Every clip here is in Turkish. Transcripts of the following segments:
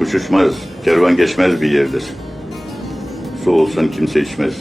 Kuş uçmaz, kervan geçmez bir yerdesin. Su olsan kimse içmez.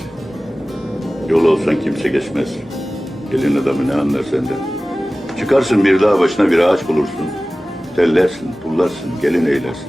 Yol olsan kimse geçmez. Gelin adamı ne anlar senden? Çıkarsın bir dağ başına bir ağaç bulursun. Tellersin, pullarsın, gelin eylersin.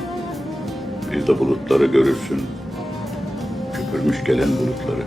Bir de bulutları görürsün. Köpürmüş gelen bulutları.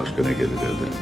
Başka ne gelir elden?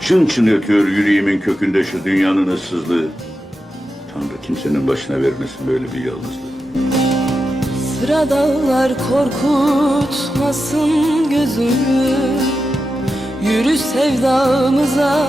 Çın çın ötüyor yüreğimin kökünde şu dünyanın ıssızlığı. Tanrı kimsenin başına vermesin böyle bir yalnızlığı. Sıra korkutmasın gözümü. Yürü sevdamıza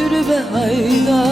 yürü be hayda.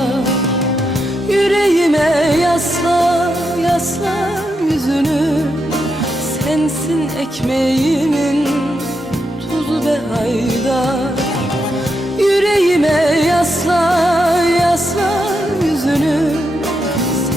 Yüreğime yasla yasla yüzünü. Sensin ekmeğimin tuzu be hayda. Yüreğime yasla yasla yüzünü.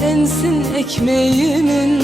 Sensin ekmeğimin